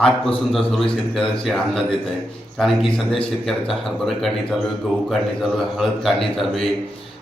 आजपासूनचा सर्व शेतकऱ्याचे अंदाज येत आहे कारण की सध्या शेतकऱ्याचा हरभरा काढणे चालू आहे गहू काढणे चालू आहे हळद काढणे चालू आहे.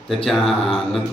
त्याच्या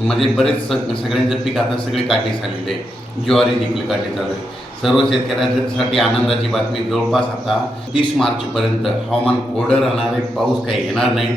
म्हणजे बरेच स- सगळ्यांचं पीक आता सगळे काढणे झालेले आहे. ज्वारी देखील काढणे चालू आहे. सर्व शेतकऱ्यांसाठी आनंदाची बातमी जवळपास आता तीस मार्चपर्यंत हवामान कोरडं राहणार आहे पाऊस काही येणार नाही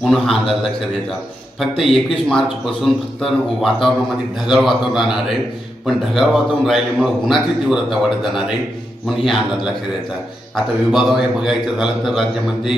म्हणून हा अंदाज लक्षात घ्यायचा. फक्त एकवीस मार्चपासून फक्त वातावरणामध्ये ढगाळ वातावरण राहणार आहे. पण ढगाळ वातावरण राहिल्यामुळं उन्हाची तीव्रता वाढत जाणार आहे. म्हणून हे अंदाज लक्षात द्यायचा आता विभागावर बघायचं झालं तर राज्यामध्ये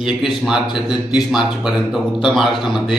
एकवीस मार्च ते तीस मार्चपर्यंत उत्तर महाराष्ट्रामध्ये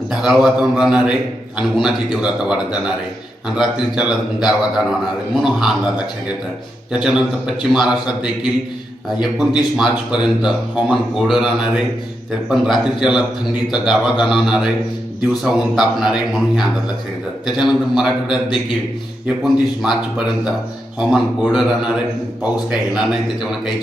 ढगाळ वातावरण राहणार आहे आणि उन्हाची तीव्रता वाढत जाणार आहे. आणि रात्रीच्या गारवा जाणवणार आहे. म्हणून हा अंदाज लक्षात घ्यायचा त्याच्यानंतर पश्चिम महाराष्ट्रात देखील एकोणतीस मार्चपर्यंत हवामान कोरडं राहणार आहे तर पण रात्रीच्याला थंडीचा गावा जाणवणार आहे दिवसा ऊन तापणार आहे म्हणून हे अंदाज लक्षात घेतात त्याच्यानंतर मराठवाड्यात देखील एकोणतीस मार्चपर्यंत हवामान कोरडं राहणार आहे. पाऊस काही येणार नाही त्याच्यामुळे काही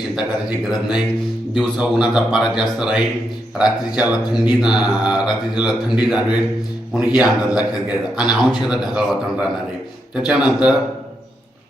चिंता करायची गरज नाही. दिवसा उन्हाचा पारा जास्त राहील रात्रीच्याला थंडी ना- रात्रीच्याला थंडी जाणवेल म्हणून ही अंदाज लक्षात घ्यायचा. आणि अंशतः ढगाळ वातावरण राहणार आहे. त्याच्यानंतर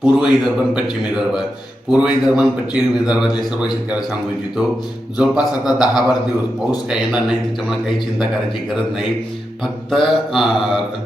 पूर्व विदर्भ पश्चिम विदर्भ. पूर्व विदर्भ पश्चिम विदर्भातले सर्व शेतकऱ्याला सांगू इच्छितो जवळपास आता दहा बारा दिवस पाऊस काय येणार नाही त्याच्यामुळे काही चिंता करायची गरज नाही. फक्त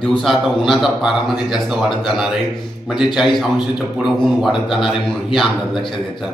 दिवसा आता उन्हाचा पारामध्ये जास्त वाढत जाणार आहे. म्हणजे चाळीस अंशाच्या पुढं ऊन वाढत जाणार आहे म्हणून ही अंदाज लक्षात घ्यायचा.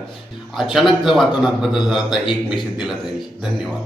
अचानक जर वातावरणात बदल झाला तर एक मेसेज दिला जाईल. धन्यवाद.